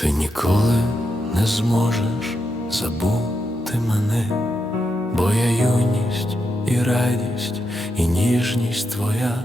Ти ніколи не зможеш забути мене, бо я юність і радість, і ніжність твоя,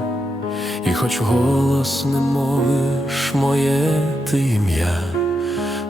і хоч голос не мовиш моє ти ім'я,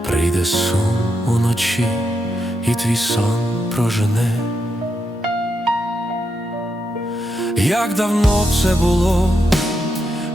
прийде сум уночі, і твій сон прожене. Як давно це було,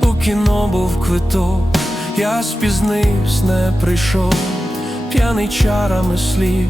у кіно був квиток, я спізнився, не прийшов, п'яний чарами слів,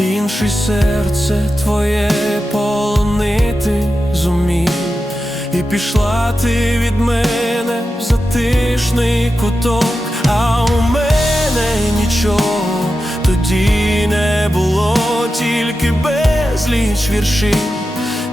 інший серце твоє полонити зумів, і пішла ти від мене в затишний куток, а у мене нічого тоді не було, тільки безліч віршів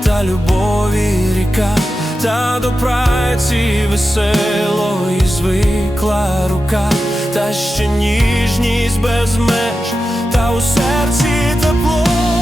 та любові ріка, та до праці весело і звикла рука, та ще ніжність без меж, та у серці тепло.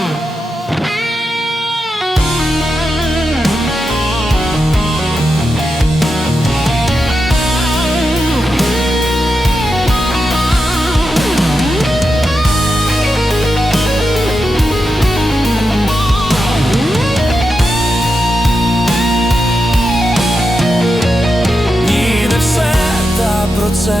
Це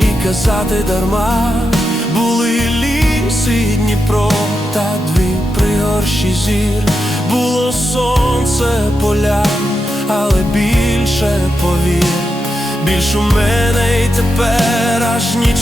і казати дарма. Були ліс Дніпро та дві пригорші зір, було сонце поля, але більше повір, більш у мене й тепер аж нічого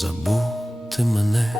забути мене,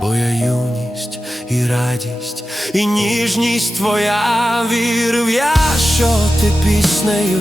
бо я юність і радість, і ніжність твоя вірив я, що ти піснею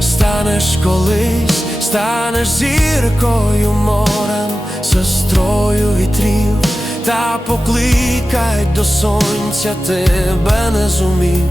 станеш колись, станеш зіркою морем, сестрою вітрів, та покликать до сонця тебе не зумів.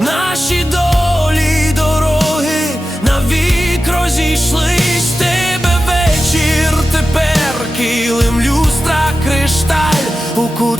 Наші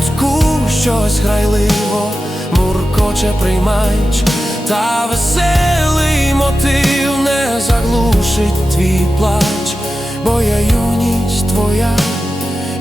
кутку щось грайливо муркоче приймач, та веселий мотив не заглушить твій плач, бо я юність твоя,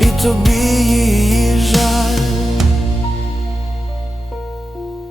і тобі її жаль.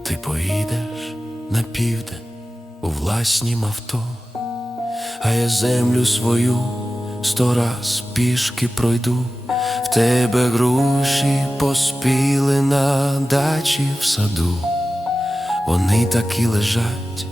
Ти поїдеш на південь у власнім авто, а я землю свою сто раз пішки пройду, тебе груші поспіли на дачі в саду, вони такі лежать,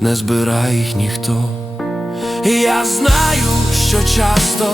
не збирає їх ніхто. І я знаю, що часто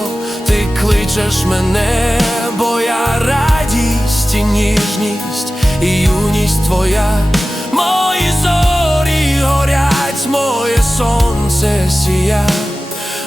ти кличеш мене, бо я радість і ніжність, і юність твоя, мої зорі горять, моє сонце сія,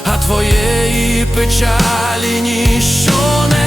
а твоєї печалі ніщо не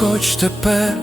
хоч тепер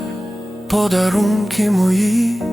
подарунки мої,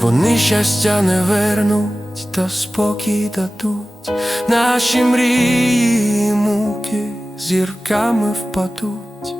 вони щастя не вернуть, та спокій дадуть, наші мрії, муки зірками впадуть,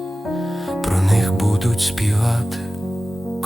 про них будуть співати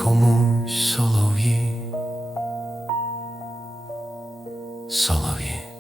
комусь солов'ї, солов'ї.